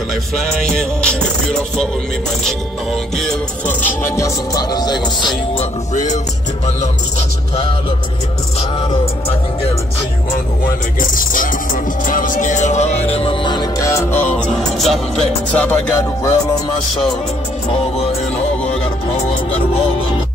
feel like flying. If you don't fuck with me, my nigga, I don't give a fuck. I got some partners, they gon' send you up the river. Hit my numbers, watch it pile up and hit the lotto. I can guarantee you I'm the one that got the spot from. Times getting hard and my money got older. Dropping back the top, I got the world on my shoulder. Over and over, I gotta pull up, gotta roll up.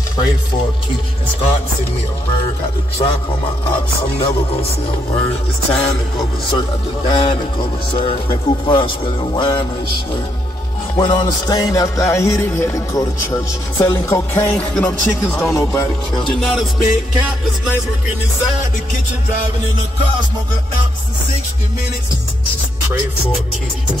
Prayed for a key and start to send me a bird. Got the drop on my ops, I'm never gonna say a word. It's time to go berserk, after dying to go berserk. That coupon spilling wine on his shirt. Went on the stain after I hit it, had to go to church. Selling cocaine, cooking up chickens, don't nobody care. You're not a spit countless nights working inside the kitchen, driving in a car, smoking ounce in 60 minutes. Pray for a key and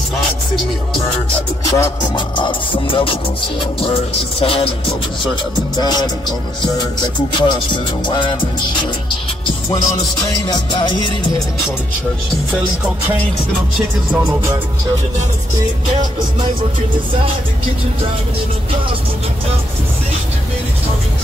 start to send me a bird. Got the drop on my ops, I'm never gonna say a word. It's time to go berserk, after dying to go berserk. That coupon spilling wine and his shirt. Went on a stain after I hit it, had to go church. Selling cocaine, cooking up chickens, don't nobody care. You're not a spit countless nights working inside the kitchen, driving in a car, smoking in 60 minutes, smoking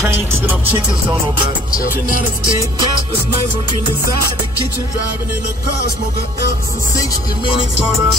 Cocaine, cooking up chickens, don't nobody. You're not a spit countless nights working inside the kitchen, driving in a car, smoking up in 60 minutes. Hold up,